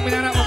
terminar ahora.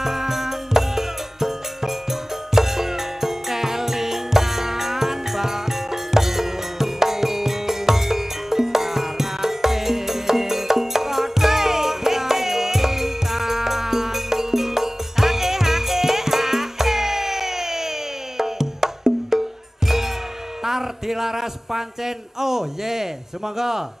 Tar dilaras pancen. Oh ye, yeah. semoga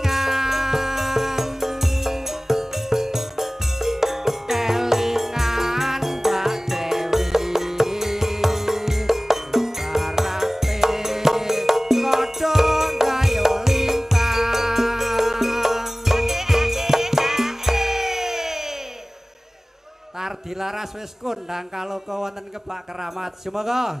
Dan kalau kawanan wonten kebak keramat. semoga.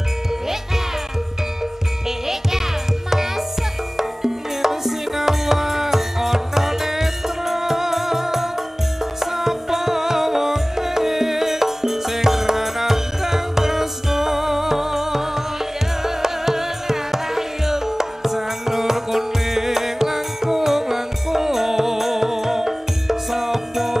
Bye.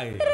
I,